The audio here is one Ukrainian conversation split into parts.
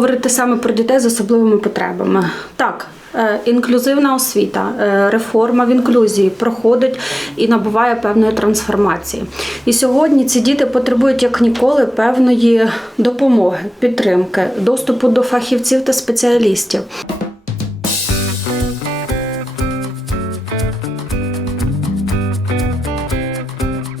говорити саме про дітей з особливими потребами. Так, е, інклюзивна освіта, е, реформа в інклюзії проходить і набуває певної трансформації. І сьогодні ці діти потребують як ніколи певної допомоги, підтримки, доступу до фахівців та спеціалістів.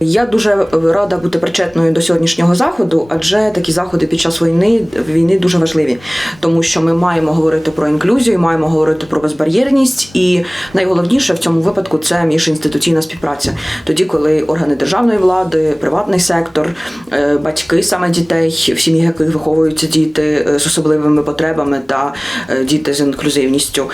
Я дуже рада бути причетною до сьогоднішнього заходу, адже такі заходи під час війни війни дуже важливі, тому що ми маємо говорити про інклюзію, маємо говорити про безбар'єрність, і найголовніше в цьому випадку це міжінституційна співпраця. Тоді, коли органи державної влади, приватний сектор, е, батьки саме дітей, в сім'ї яких виховуються діти е, з особливими потребами та е, діти з інклюзивністю,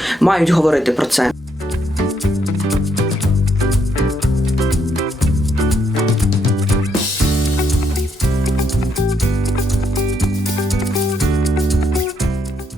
мають говорити про це.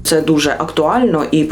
Це дуже актуально і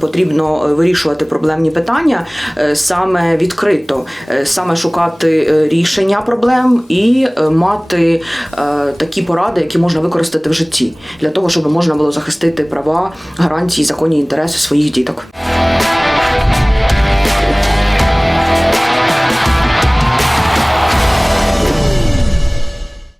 потрібно е, вирішувати проблемні питання е, саме відкрито, е, саме шукати рішення проблем і мати такі поради, які можна використати в житті для того, щоб можна було захистити права, гарантії, законні інтереси своїх діток.